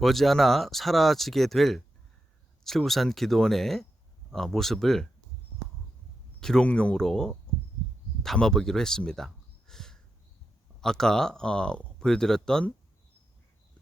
머지않아 사라지게 될 칠부산 기도원의 어, 모습을 기록용으로 담아보기로 했습니다. 아까 어, 보여드렸던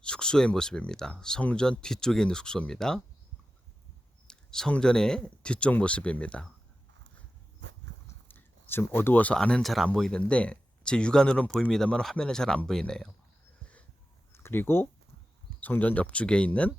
숙소의 모습입니다. 성전 뒤쪽에 있는 숙소입니다. 성전의 뒤쪽 모습입니다. 지금 어두워서 안은 잘 안 보이는데 제 육안으로는 보입니다만 화면에 잘 안 보이네요. 그리고 성전 옆쪽에 있는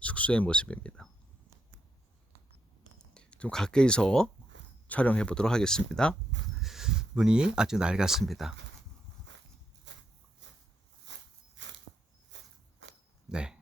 숙소의 모습입니다. 좀 가까이서 촬영해 보도록 하겠습니다. 문이 아주 낡았습니다. 네.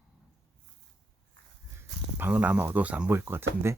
방은 아마 어두워서 안 보일 것 같은데.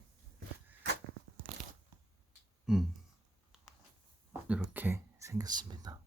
음. 이렇게 생겼습니다.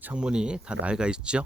창문이 다 낡아 있죠?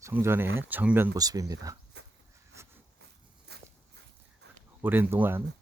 성전의 정면 모습입니다. 오랜 동안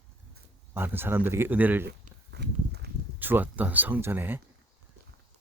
많은 사람들에게 은혜를 주었던 성전의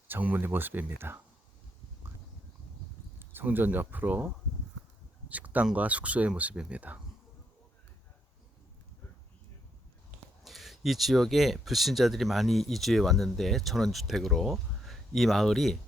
정문의 모습입니다. 성전 옆으로 식당과 숙소의 모습입니다. 이 지역에 불신자들이 많이 이주해 왔는데 전원주택으로 이 마을이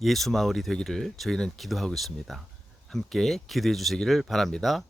예수 마을이 되기를 저희는 기도하고 있습니다. 함께 기도해 주시기를 바랍니다.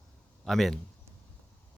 아멘.